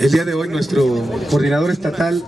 El día de hoy nuestro coordinador estatal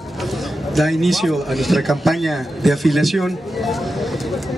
da inicio a nuestra campaña de afiliación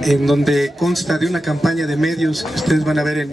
en donde consta de una campaña de medios que ustedes van a ver en,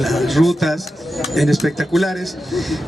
las rutas, en espectaculares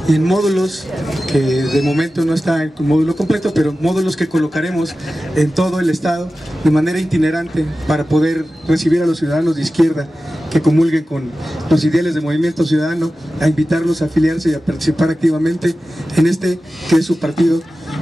y en módulos que de momento no está en módulo completo, pero módulos que colocaremos en todo el estado de manera itinerante para poder recibir a los ciudadanos de izquierda que comulguen con los ideales de Movimiento Ciudadano, a invitarlos a afiliarse y a participar activamente en este que es su partido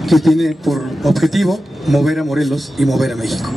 que tiene por objetivo mover a Morelos y mover a México.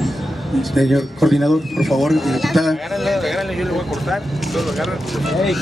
Señor coordinador, por favor, diputada. Agárrale, agárrale, yo le voy a cortar. Tú lo agarras. Hey,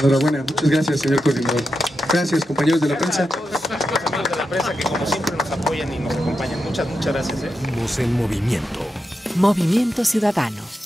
Enhorabuena, muchas gracias, señor coordinador. Gracias, compañeros de la prensa. Los amigos de la prensa que como siempre nos apoyan y nos acompañan. Muchas, muchas gracias. ¿eh? en movimiento. Movimiento Ciudadano.